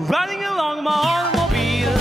riding along my automobile.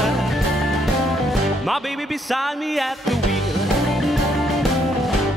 My baby beside me at the wheel.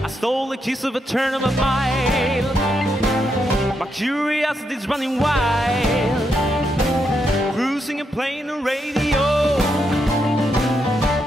I stole a kiss of a turn of a mile. My curiosity's running wild. Cruising and playing the radio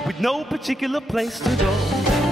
with no particular place to go.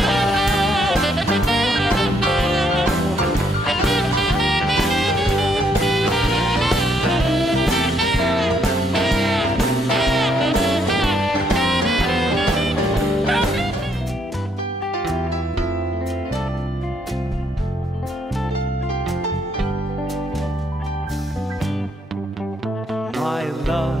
My love,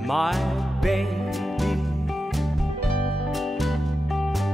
my baby,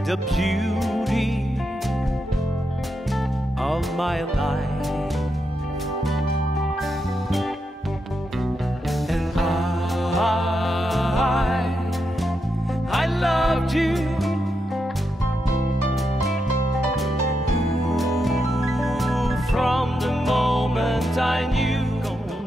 the beauty of my life.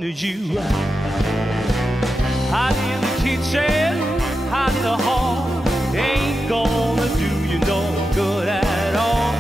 Gonna you? Hot in the kitchen, hot in the hall. Ain't gonna do you no good at all.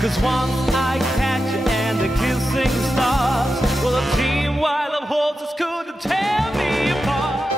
Cause once I catch you and the kissing starts Well, a team wild of horses couldn't tear me apart.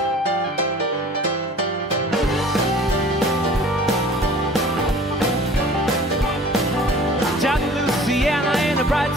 Down in Louisiana in the bright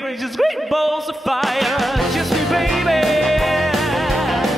Gracious, great balls of fire. Just me, baby.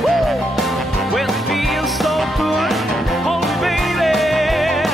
Woo! Well, it feels so good. Hold me, baby.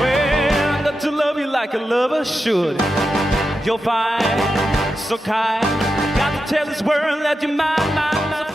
Well, I got to love you like a lover should. You're fine, so kind. Got to tell this world that you're mine, mine, mine,